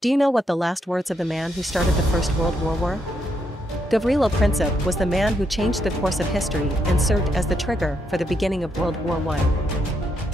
Do you know what the last words of the man who started the First World War were? Gavrilo Princip was the man who changed the course of history and served as the trigger for the beginning of World War I.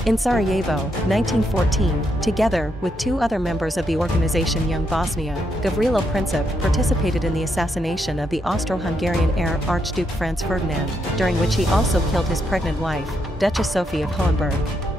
In Sarajevo, 1914, together with two other members of the organization Young Bosnia, Gavrilo Princip participated in the assassination of the Austro-Hungarian heir Archduke Franz Ferdinand, during which he also killed his pregnant wife, Duchess Sophie of Hohenberg.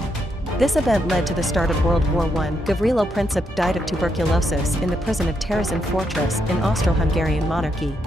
This event led to the start of World War I. Gavrilo Princip died of tuberculosis in the prison of Terezin Fortress in Austro-Hungarian monarchy.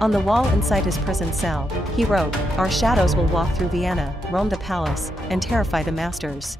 On the wall inside his prison cell, he wrote, Our shadows will walk through Vienna, roam the palace, and terrify the masters.